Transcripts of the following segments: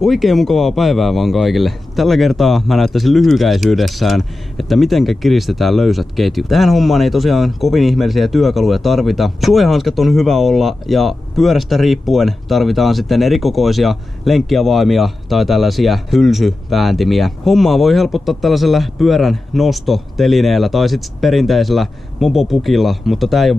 Oikein mukavaa päivää vaan kaikille. Tällä kertaa mä näyttäisin lyhykäisyydessään, että mitenkä kiristetään löysät ketjut. Tähän hommaan ei tosiaan kovin ihmeellisiä työkaluja tarvita. Suojahanskat on hyvä olla ja pyörästä riippuen tarvitaan sitten erikokoisia lenkkiavaimia tai tällaisia hylsypääntimiä. Hommaa voi helpottaa tällaisella pyörän nostotelineellä tai sitten perinteisellä mopopukilla, mutta tää ei ole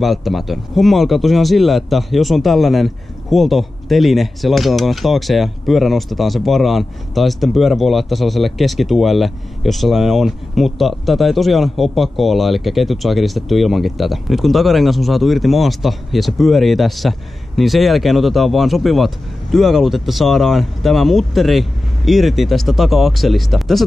välttämätön. Homma alkaa tosiaan sillä, että jos on tällainen huoltoteline, se laitetaan tuonne taakse ja pyörä nostetaan sen varaan. Tai sitten pyörä voi laittaa sellaiselle keskituelle, jos sellainen on. Mutta tätä ei tosiaan ole pakko olla, eli ketjut saa kiristettyä ilmankin tätä. Nyt kun takarengas on saatu irti maasta ja se pyörii tässä, niin sen jälkeen otetaan vaan sopivat työkalut, että saadaan tämä mutteri irti tästä taka-akselista. Tässä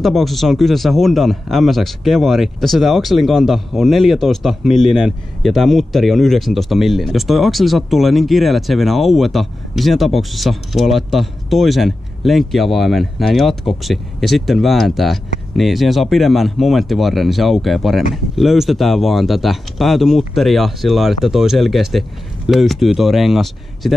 tapauksessa on kyseessä Hondan MSX Kevari. Tässä tämä akselin kanta on 14 millinen ja tämä mutteri on 19 millinen. Jos toi akseli sattuu niin kireellä, että se ei aueta, niin siinä tapauksessa voi laittaa toisen lenkkiavaimen näin jatkoksi ja sitten vääntää niin siihen saa pidemmän momenttivarren, niin se aukeaa paremmin. Löystetään vaan tätä päätymutteria sillä lailla, että toi selkeästi löystyy toi rengas. Sitä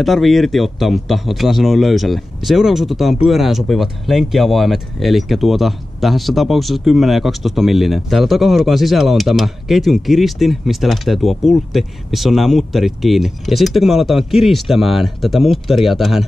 ei tarvii irti ottaa, mutta otetaan se noin löysälle. Seuraavaksi otetaan pyörään sopivat lenkkiavaimet, eli tuota tässä tapauksessa 10 ja 12 millinen. Täällä takaharukan sisällä on tämä ketjun kiristin, mistä lähtee tuo pultti, missä on nämä mutterit kiinni. Ja sitten kun me aletaan kiristämään tätä mutteria tähän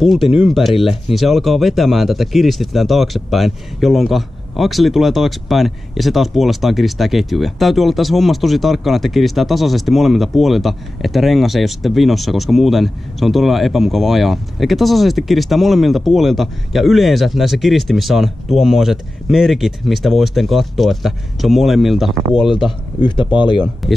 pultin ympärille, niin se alkaa vetämään tätä kiristettä taaksepäin, jolloin akseli tulee taaksepäin ja se taas puolestaan kiristää ketjuja. Täytyy olla tässä hommassa tosi tarkkana, että kiristää tasaisesti molemmilta puolilta, että rengas ei ole sitten vinossa, koska muuten se on todella epämukava ajaa. Eli tasaisesti kiristää molemmilta puolilta ja yleensä näissä kiristimissä on tuommoiset merkit, mistä voi sitten katsoa, että se on molemmilta puolilta yhtä paljon. Ja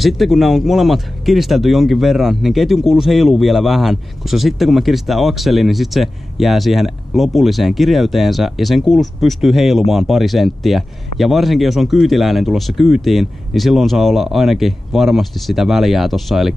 sitten kun nämä on molemmat kiristelty jonkin verran, niin ketjun kuuluisi heiluu vielä vähän, koska sitten kun me kiristää akseli, niin sitten se jää siihen lopulliseen kirjeyteensä ja sen kuulus pystyy heilumaan pari senttiä. Ja varsinkin jos on kyytiläinen tulossa kyytiin, niin silloin saa olla ainakin varmasti sitä väliä tossa. Eli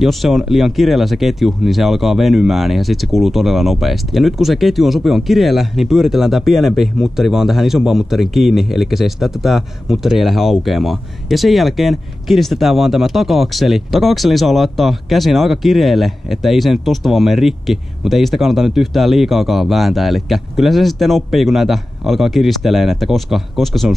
jos se on liian kireellä se ketju, niin se alkaa venymään ja sitten se kuluu todella nopeasti. Ja nyt kun se ketju on sopivan kireellä, niin pyöritellään tämä pienempi mutteri vaan tähän isompaan mutterin kiinni, eli se estää, että tämä mutteri ei lähde aukeamaan. Ja sen jälkeen kiristetään vaan tämä taka-akseli. Taka-akselin saa laittaa käsin aika kireelle, että ei se nyt tosta vaan mene rikki, mutta ei sitä kannata nyt yhtään liikaakaan vääntää. Eli kyllä se sitten oppii, kun näitä alkaa kiristeleen, että koska, koska se on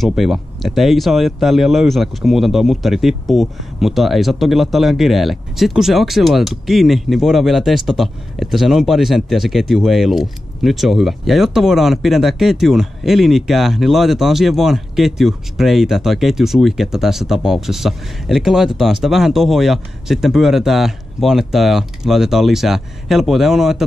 sopiva. Että ei saa jättää liian löysälle, koska muuten tuo mutteri tippuu, mutta ei saa toki laittaa liian kireelle. Sitten kun se akseli on kiinni, niin voidaan vielä testata, että se noin pari senttiä se ketju heiluu. Nyt se on hyvä. Ja jotta voidaan pidentää ketjun elinikää, niin laitetaan siihen vaan ketjuspreitä tai ketjusuihketta tässä tapauksessa. Eli laitetaan sitä vähän tohon ja sitten pyöritään vannetta ja laitetaan lisää. Helpoiten on, että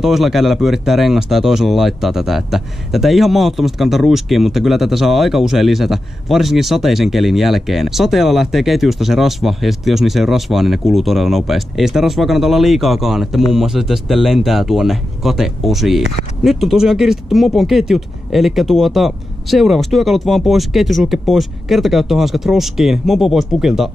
toisella kädellä pyörittää rengasta ja toisella laittaa tätä. Että tätä ei ihan mahdottomasti kannata ruiskiin, mutta kyllä tätä saa aika usein lisätä, varsinkin sateisen kelin jälkeen. Sateella lähtee ketjusta se rasva ja sitten jos niissä ei ole rasvaa, niin ne kuluu todella nopeasti. Ei sitä rasvaa kannata olla liikaakaan, että muun muassa sitä sitten lentää tuonne kateosiin. Nyt on tosiaan kiristetty mopon ketjut, eli tuota, Seuraavaksi työkalut vaan pois, ketjusuhke pois, kertakäyttöhanskat roskiin, mopo pois pukilta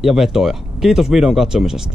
ja vetoja. Kiitos videon katsomisesta.